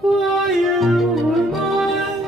why you were mine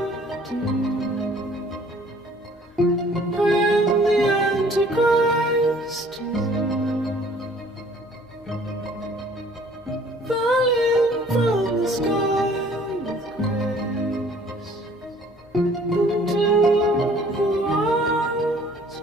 the Antichrist from the sky with grace into the world's.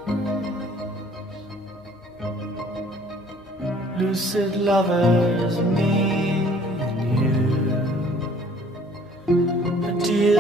Lucid lovers meet.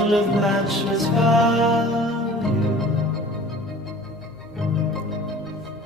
found of matchless value.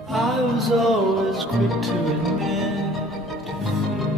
I was always quick to admit defeat.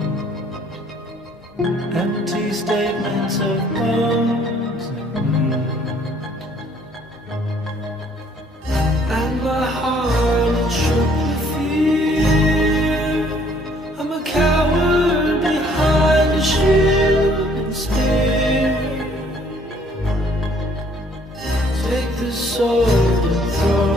Empty statements of hope.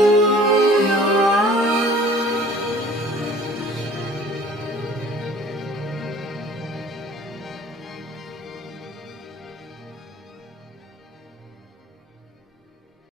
Música